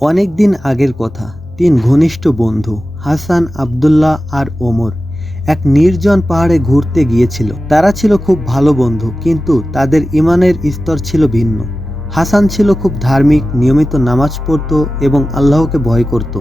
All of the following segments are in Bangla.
অনেক দিন আগের কথা, তিন ঘনিষ্ঠ বন্ধু, হাসান, আবদুল্লাহ আর ওমর, এক নির্জন পাহাড়ে ঘুরতে গিয়েছিল। তারা ছিল খুব ভালো বন্ধু, কিন্তু তাদের ইমানের স্তর ছিল ভিন্ন। হাসান ছিল খুব ধার্মিক, নিয়মিত নামাজ পড়ত এবং আল্লাহকে ভয় করত।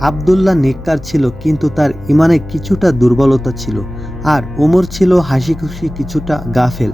আবদুল্লাহ নেককার ছিল, কিন্তু তার ইমানে কিছুটা দুর্বলতা ছিল। আর ওমর ছিল হাসি খুশি কিছুটা গাফেল।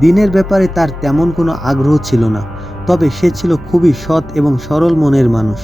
দিনের ব্যাপারে তার তেমন কোনো আগ্রহ ছিল না। তবে সে ছিল খুবই সৎ এবং সরল মনের মানুষ।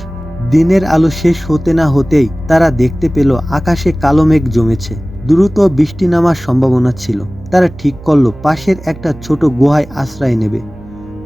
দিনের আলো শেষ হতে না হতেই তারা দেখতে পেল আকাশে কালো মেঘ জমেছে। দ্রুত বৃষ্টি নামার সম্ভাবনা ছিল। তারা ঠিক করল, পাশের একটা ছোট গুহায় আশ্রয় নেবে।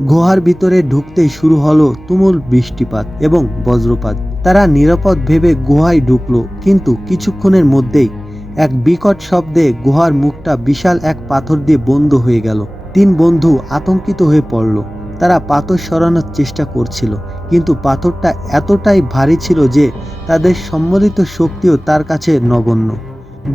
গুহার ভিতরে ঢুকতেই শুরু হলো তুমুল বৃষ্টিপাত এবং বজ্রপাত। তারা নিরাপদ ভেবে গুহায় ঢুকলো, কিন্তু কিছুক্ষণের মধ্যেই এক বিকট শব্দে গুহার মুখটা বিশাল এক পাথর দিয়ে বন্ধ হয়ে গেল। তিন বন্ধু আতঙ্কিত হয়ে পড়ল। তারা পাথর সরানোর চেষ্টা করছিল, কিন্তু পাথরটা এতটাই ভারী ছিল যে তাদের সম্মিলিত শক্তিও তার কাছে নগণ্য।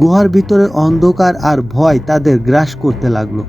গুহার ভিতরে অন্ধকার আর ভয় তাদের গ্রাস করতে লাগল।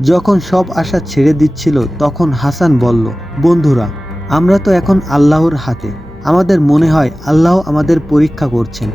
যখন সব আশা ছেড়ে দিচ্ছিল, তখন হাসান বলল, বন্ধুরা, আমরা তো এখন আল্লাহর হাতে। আমাদের মনে হয় আল্লাহ আমাদের পরীক্ষা করছেন।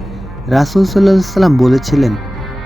রাসুল সাল্লাহ সাল্লাম বলেছিলেন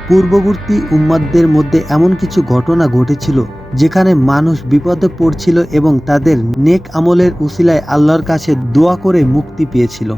পূর্ববর্তী উম্মাদদের মধ্যে এমন কিছু ঘটনা ঘটেছিল, যেখানে মানুষ বিপদে পড়ছিল এবং তাদের নেক আমলের উসিলায় আল্লাহর কাছে দোয়া করে মুক্তি পেয়েছিল।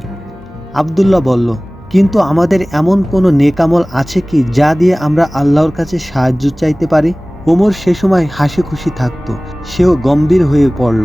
আবদুল্লাহ বলল, কিন্তু আমাদের এমন কোনো নেক আমল আছে কি যা দিয়ে আমরা আল্লাহর কাছে সাহায্য চাইতে পারি? ওমর সে সময় হাসি খুশি থাকতো, সেও গম্ভীর হয়ে পড়ল,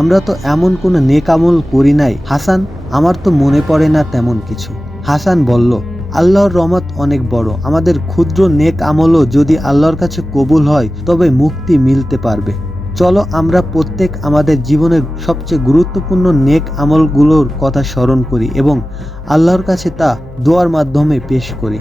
আমরা তো এমন কোনো নেক আমল করি নাই, হাসান, আমার তো মনে পড়ে না তেমন কিছু। হাসান বলল আল্লাহর রহমত অনেক বড়। আমাদের ক্ষুদ্র নেক আমলও যদি আল্লাহর কাছে কবুল হয়, তবে মুক্তি মিলতে পারবে। চলো আমরা প্রত্যেক আমাদের জীবনের সবচেয়ে গুরুত্বপূর্ণ নেক আমলগুলোর কথা স্মরণ করি এবং আল্লাহর কাছে তা দোয়ার মাধ্যমে পেশ করি।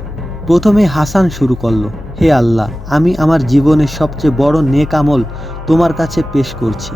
প্রথমে হাসান শুরু করল, হে আল্লাহ, আমি আমার জীবনের সবচেয়ে বড় নেক আমল তোমার কাছে পেশ করছি।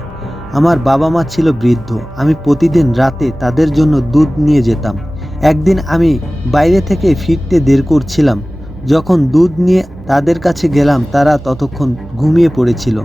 আমার বাবা মা ছিল বৃদ্ধ। আমি প্রতিদিন রাতে তাদের জন্য দুধ নিয়ে যেতাম। একদিন আমি বাইরে থেকে ফিরতে দের করছিলাম। যখন দুধ নিয়ে তাদের কাছে গেলাম, তারা ততক্ষণ ঘুমিয়ে পড়েছিল।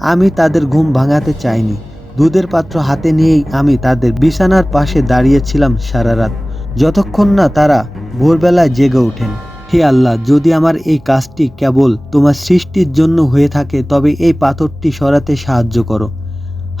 আমি তাদের ঘুম ভাঙাতে চাইনি। দুধের পাত্র হাতে নিয়েই আমি তাদের বিছানার পাশে দাঁড়িয়েছিলাম সারা রাত। যতক্ষণ না তারা ভোরবেলায় জেগে ওঠেন। হে আল্লাহ, যদি আমার এই কাজটি কেবল তোমার সৃষ্টির জন্য হয়ে থাকে, তবে এই পাথরটি সরাতে সাহায্য করো।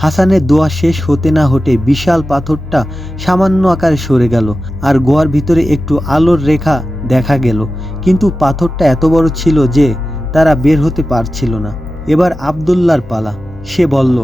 হাসানের দোয়া শেষ হতে না হতে বিশাল পাথরটা সামান্য আকারে সরে গেল আর গোয়ার ভিতরে একটু আলোর রেখা দেখা গেল। কিন্তু পাথরটা এত বড় ছিল যে তারা বের হতে পারছিল না। এবার আবদুল্লার পালা। সে বলল,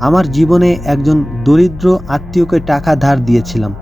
আমার জীবনে একজন দরিদ্র আত্মীয়কে টাকা ধার দিয়েছিলাম।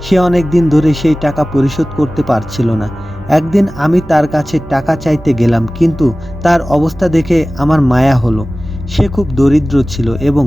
সে অনেক দিন ধরে সেই টাকা পরিশোধ করতে পারছিল না। একদিন আমি তার কাছে টাকা চাইতে গেলাম, কিন্তু তার অবস্থা দেখে আমার মায়া হলো। সে খুব দরিদ্র ছিল এবং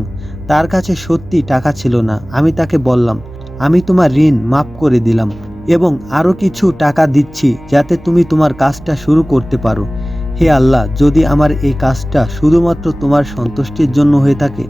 তার কাছে সত্যি টাকা ছিল না। আমি তাকে বললাম, আমি তোমার ঋণ মাফ করে দিলাম এবং আরও কিছু টাকা দিচ্ছি যাতে তুমি তোমার কাজটা শুরু করতে পারো। হে আল্লাহ, যদি আমার এই কাজটা শুধুমাত্র তোমার সন্তুষ্টির জন্য হয়ে থাকে,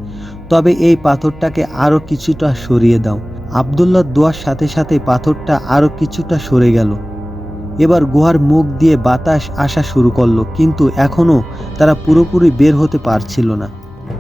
তবে এই পাথরটাকে আরও কিছুটা সরিয়ে দাও। আবদুল্লাহ দোয়ার সাথে সাথে পাথরটা আরও কিছুটা সরে গেল। এবার গুহার মুখ দিয়ে বাতাস আসা শুরু করল, কিন্তু এখনও তারা পুরোপুরি বের হতে পারছিল না।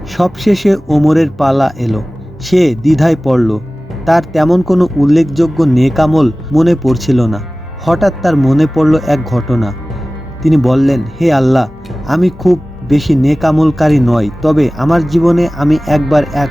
সবশেষে ওমরের পালা এলো। সে দ্বিধায় পড়ল। তার তেমন কোনো উল্লেখযোগ্য নেকামল মনে পড়ছিল না। হঠাৎ তার মনে পড়ল এক ঘটনা। তিনি বললেন, হে আল্লাহ, আমি খুব বেশি নেকামলকারী নয়, তবে আমার জীবনে আমি একবার এক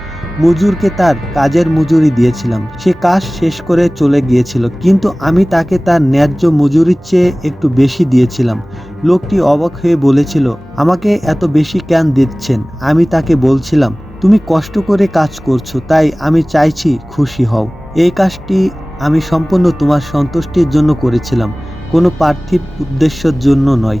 মজুরকে তার কাজের মজুরি দিয়েছিলাম। সে কাজ শেষ করে চলে গিয়েছিল, কিন্তু আমি তাকে তার ন্যায্য মজুরির চেয়ে একটু বেশি দিয়েছিলাম। লোকটি অবাক হয়ে বলেছিল, আমাকে এত বেশি কেন দিচ্ছেন? আমি তাকে বলছিলাম, তুমি কষ্ট করে কাজ করছ, তাই আমি চাইছি খুশি হও। এই কাজটি আমি সম্পূর্ণ তোমার সন্তুষ্টির জন্য করেছিলাম। কোনো পার্থিব উদ্দেশ্যের জন্য নয়।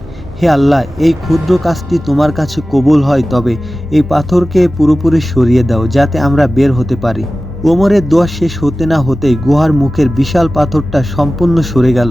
হে আল্লাহ, এই ক্ষুদ্র কাজটি তোমার কাছে কবুল হয়, তবে এই পাথরকে পুরোপুরি সরিয়ে দাও, যাতে আমরা বের হতে পারি। ওমরের দোয়া শেষ হতে না হতেই গুহার মুখের বিশাল পাথরটা সম্পূর্ণ সরে গেল,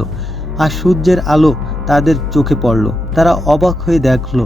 আর সূর্যের আলো তাদের চোখে পড়ল। তারা অবাক হয়ে দেখল,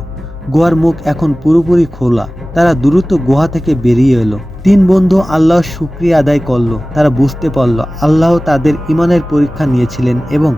গুহার মুখ এখন পুরোপুরি খোলা। তারা দ্রুত গুহা থেকে বেরিয়ে এলো। তিন বন্ধু আল্লাহ শুক্রিয়া আদায় করল। তারা বুঝতে পারল, আল্লাহ তাদের ইমানের পরীক্ষা নিয়েছিলেন এবং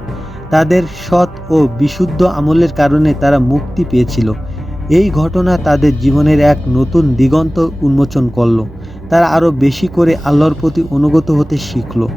তাদের সৎ ও বিশুদ্ধ আমলের কারণে তারা মুক্তি পেয়েছিল। এই ঘটনা তাদের জীবনের এক নতুন দিগন্ত উন্মোচন করল। তারা আরও বেশি করে আল্লাহর প্রতি অনুগত হতে শিখল।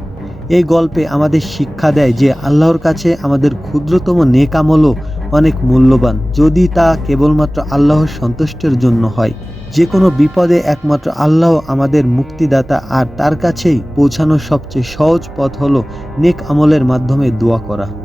এই গল্পে আমাদের শিক্ষা দেয় যে আল্লাহর কাছে আমাদের ক্ষুদ্রতম নেক আমলও অনেক মূল্যবান, যদি তা কেবলমাত্র আল্লাহর সন্তুষ্টের জন্য হয়। যে কোনো বিপদে একমাত্র আল্লাহ আমাদের মুক্তিদাতা, আর তার কাছেই পৌঁছানোর সবচেয়ে সহজ পথ হলো নেক আমলের মাধ্যমে দোয়া করা।